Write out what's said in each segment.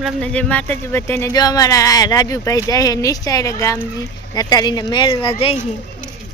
રામને જે માતાજી બધાને જો અમારા રાજુભાઈ જાય છે નિશાળે ગામની નતાલીને મેળવા જાય છે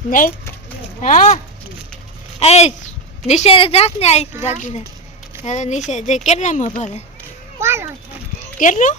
નહીં હા? આઈશ નિશાળે જાસ ને આઈશ રાજુને હવે નિશાળે જઈ કેટલામાં ભરે કેટલું?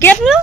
કેટલું?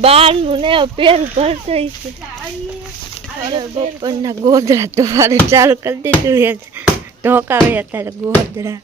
બારનું ને પેર ભરતો છે. અરે બપોરના ગોદરા તો મારે ચાલુ કરી દીધું છે. ઢોકાવે અત્યારે ગોદરા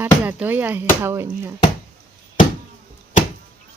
આટલા ધોયા છે હાવનના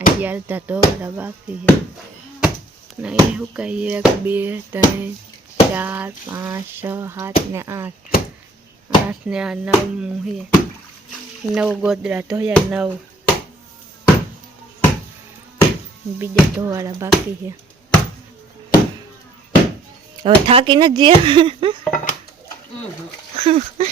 અગિયાર તા ઢોકળા બાકી છે ને એ કહીએ એક બે ત્રણ ચાર પાંચ છ સાત ને આઠ આઠ ને આ નવમું છે નવ ગોદરા ધોયા નવ બીજા ધોવાળા બાકી છે હવે થાકી નથી જઈએ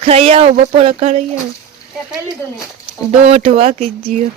ખાઈ આવો બપોરે ખાઈ આવો દોઢ વાગી ગયો.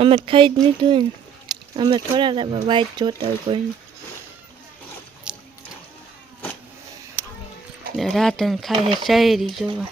અમે ખાઈ જ નહીં હોય ને અમે થોડા વાઈટ જોતા હોય કોઈને. ને રાતે ખાય છે શહેરી જોવા.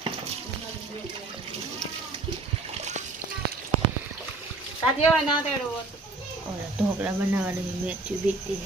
ઢોકળા બનાવવાનું મેથ્યું બીતી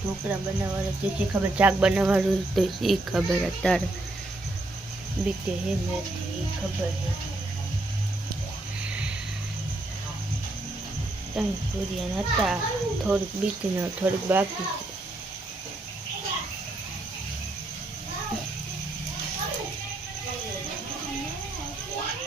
ઢોકળા બનાવવાનું જે ખબર ચાક બનાવવાનું તો એ ખબર અત્યારે. હે મેથી ખબર છે ત્રણ પૂરિયા હતા થોડુંક બીતી ને થોડીક બાકી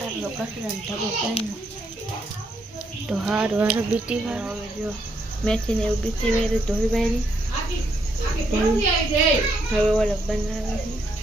આટલો કચરાનો ઢગો કાંઈ તો હાર વાર બીટી વાર જો મેથીને એવું બીતી વારી ધોઈ વારી બનાવે છે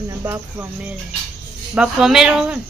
અને બાફવા મેરે બાફવા મેરો હવે ને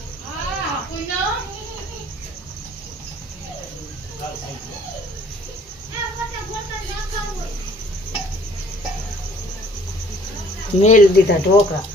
મેલ દીધા ઢોકળા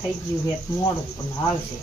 થઈ ગયું વેત મોડું પણ હાલશે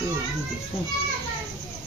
એવું બીજું શું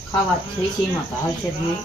ખાવા થઈશીમાં તો હાલશે જ નહીં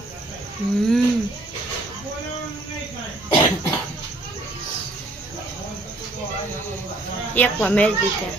એકમાં મેળ દીધા.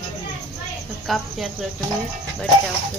કાપ્યા તો તમે બચાવશો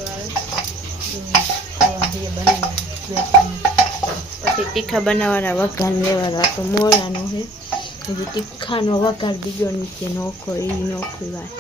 પછી તીખા બનાવવાના વઘાર લેવાના. તો મોળાનો છે હજી તીખાનો વઘાર બીજો નીચે નોખો એ નોખી વાત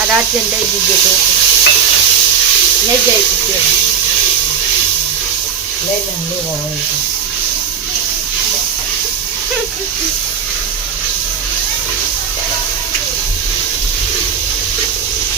આ રાજ્ય દઈ દીધો તો. લઈ જાય છે લઈ લઈને લેવા હોય છે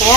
હે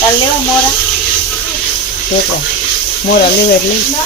તાર લેવા મોરા ઢોકળા મોરા લેવા એટલે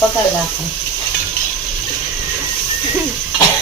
પકડ રાખે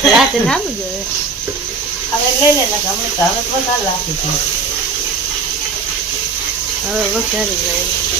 રાતે નામ જોઈએ હવે લઈ લે ને હમણાં તો હવે વધારે રાખી છે હવે વધારે જાય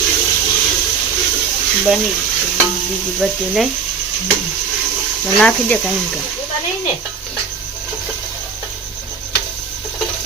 બની બીજી બધી નહીં. નાખી દે કઈ ને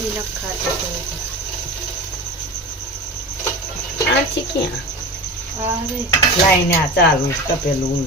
નખાતો આથી ક્યાં? અરે લાઈને આ ચાલુ તપેલું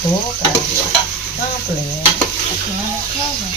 ઊન લે બની ગયા ઢોકળા આપણે ખાવા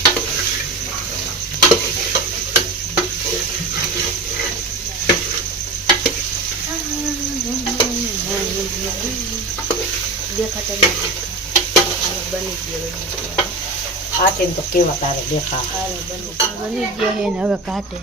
દેખાતો નથી હવે બની ગયો આથી તો કેવા તારે દેખા બની બની ગયા હે ને હવે કાઢે.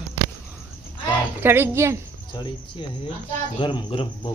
ચડી ગયા ને? ચડી ગયા હે. ગરમ ગરમ બહુ.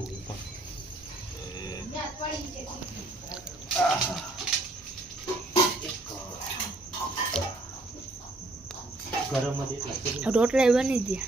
રોટલા બની ગયા.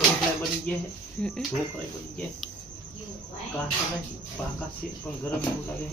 રોટલા બની ગયા ઢોકળા બની ગયા કાચા પાકા છે પણ ગરમ બહુ લાગે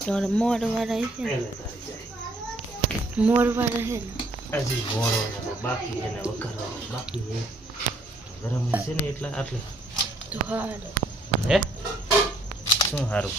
તો મોર વાળા છે ને? મોર વાળા છે ને? હજી મોરવાના બાકી છે ને વઘારવાના બાકી છે. ગરમ છે ને એટલે આટલે. તો હારું હે શું સારું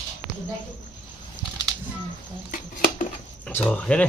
જો હે ને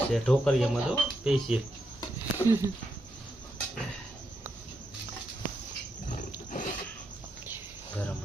છે ઢોકરિયામાં તો પેશી ગરમ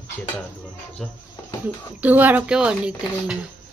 જો ધુવારો કેવો નીકળે એમાં